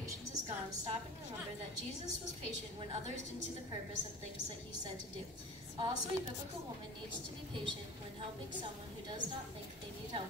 patience is gone, stop and remember that Jesus was patient when others didn't see the purpose of things that he said to do. Also, a biblical woman needs to be patient when helping someone who does not think they need help